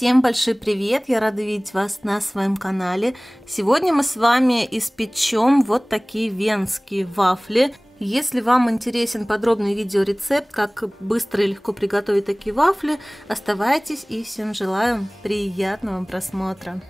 Всем большой привет! Я рада видеть вас на своем канале. Сегодня мы с вами испечем вот такие венские вафли. Если вам интересен подробный видеорецепт, как быстро и легко приготовить такие вафли, оставайтесь и всем желаю приятного просмотра.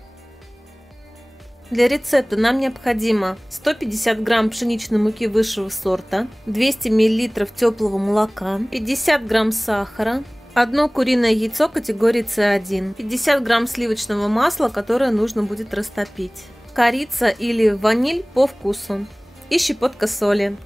Для рецепта нам необходимо 150 грамм пшеничной муки высшего сорта, 200 миллилитров теплого молока, 50 грамм сахара, Одно куриное яйцо категории С1, 50 грамм сливочного масла, которое нужно будет растопить, корица или ваниль по вкусу и щепотка соли.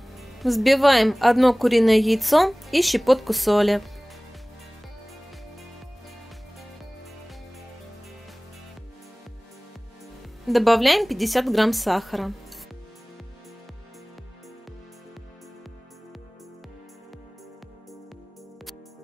Взбиваем одно куриное яйцо и щепотку соли. Добавляем 50 грамм сахара.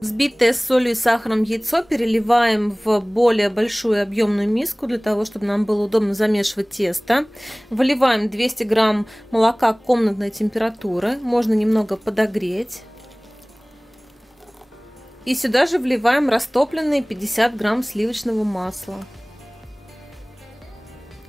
Взбитое с солью и сахаром яйцо переливаем в более большую объемную миску, для того, чтобы нам было удобно замешивать тесто. Выливаем 200 грамм молока комнатной температуры, можно немного подогреть. И сюда же вливаем растопленные 50 грамм сливочного масла.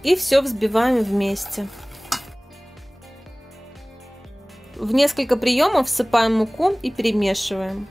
И все взбиваем вместе. В несколько приемов всыпаем муку и перемешиваем.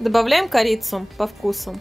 Добавляем корицу по вкусу.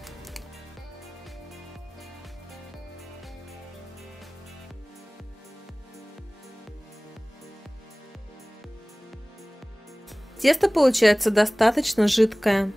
Тесто получается достаточно жидкое.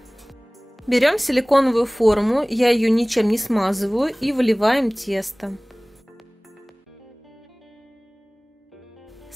Берем силиконовую форму, я ее ничем не смазываю и выливаем тесто.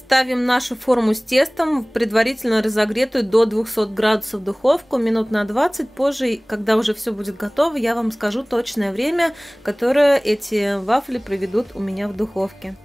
Ставим нашу форму с тестом в предварительно разогретую до 200 градусов духовку минут на 20. Позже, когда уже все будет готово, я вам скажу точное время, которое эти вафли проведут у меня в духовке.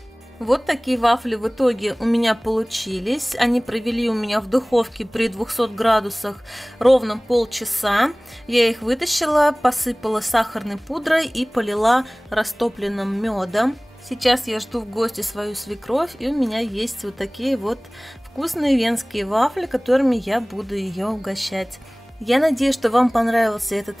Вот такие вафли в итоге у меня получились. Они провели у меня в духовке при 200 градусах ровно полчаса. Я их вытащила, посыпала сахарной пудрой и полила растопленным медом. Сейчас я жду в гости свою свекровь, и у меня есть вот такие вот вкусные венские вафли, которыми я буду ее угощать. Я надеюсь, что вам понравился этот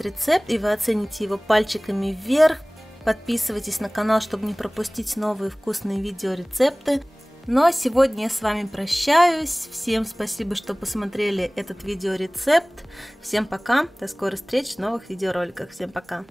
рецепт, и вы оцените его пальчиками вверх. Подписывайтесь на канал, чтобы не пропустить новые вкусные видеорецепты. Ну а сегодня я с вами прощаюсь. Всем спасибо, что посмотрели этот видеорецепт. Всем пока. До скорой встречи в новых видеороликах. Всем пока.